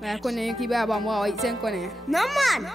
Men konen yon ki be aban mwa wait sen konen. No man.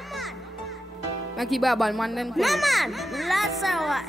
Men ki be aban man den No konen. man. Last what?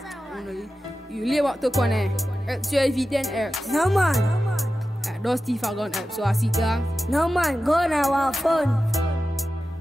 You lay wak to konen. Erp so eviten erp. No man, Dos Steve a gon erp so a sit no man, go now have fun.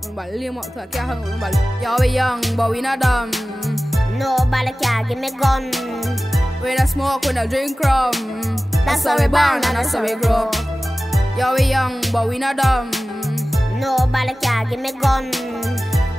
Un bal lay wak to kya hang un bal. Yeah we young but we not dumb. Nobody can give me gun. We not smoke, we not drink rum. That's how we born and that's how we grow. Yeah we young but we not dumb. Nobody can give me gun.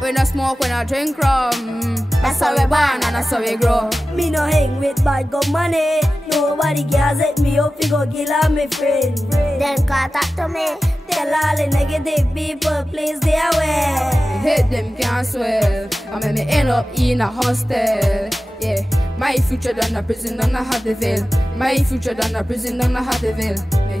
We not smoke, we not drink rum. That's how we born and that's how we grow. Me no hang with bad go money. Nobody can set me up, fi go kill all my friend. Then contact to me. Tell all the negative people, please stay away. hate them can't swell. I make me end up in a hostel. Yeah, my future done a prison down a Hatterville. My future done a prison down a Hatterville. Me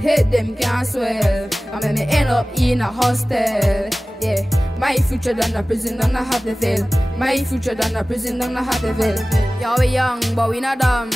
hate them can't swell. I make me end up in a hostel. Yeah, my future done a prison down a Hatterville. My future done a prison down a Hatterville. Yeah, we young but we not dumb.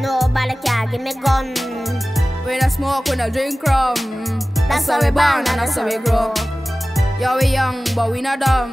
Nobody can give me gun. We not smoke, we not drink rum. That's how we born and that's how we grow. Yeah, we young but we not dumb.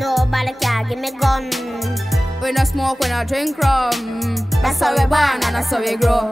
Nobody can give me gun. We not smoke, we not drink rum. That's how we born and that's how we grow.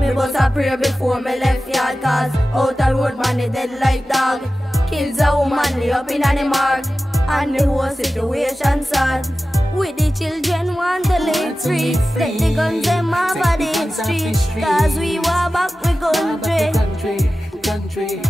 Me bust a prayer before me left yard cause out a road man they dead like dog. Kills a woman lay up in the mark and the whole situation sad. With the children want to live free. Take the guns them my body the street cause we war back we country. country, country.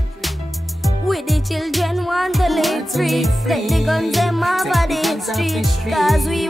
With the children want to live free. Take the guns them my body the street cause we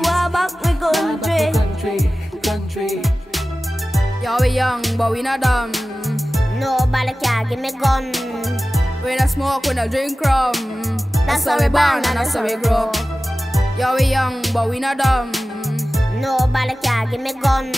country. Yeah, we young, but we not dumb. Nobody can give me gun. We not smoke, we not drink rum. That's how we born and that's how we grow. Yeah, we young, but we not dumb. Nobody can give me gun.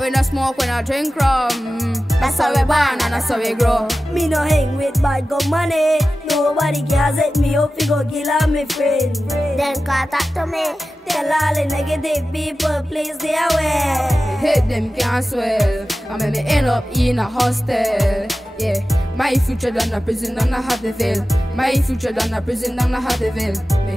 We not smoke, we not drink rum. Mm, that's how we born and that's how we grow. Me no hang with bad go money. Nobody can set me up fi go kill all my friend. Then call talk to me. Tell all the negative people please stay away. hate them can't swell. I make me end up in a hostel. Yeah, my future done a prison down a Hatterville. My future done a prison down a Hatterville. Me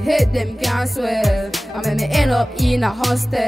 hate them can't swell. I make me end up in a hostel.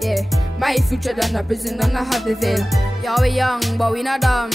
Yeah, my future done a prison down a Hatterville. Yeah, we young but we not dumb.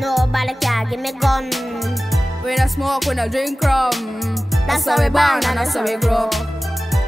Nobody can give me gun. We not smoke, we not drink rum. That's how we born and that's how we grow.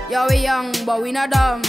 Yeah, we young but we not dumb.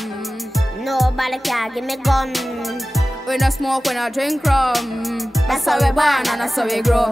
Nobody can give me gun. We not smoke, we not drink rum. That's how we born and that's how we grow.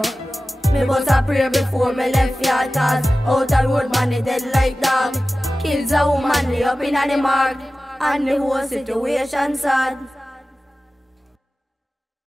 Me bust a prayer before me left yard cause out a road man they dead like dog. Kills a woman lay up in the mark and the whole situation sad.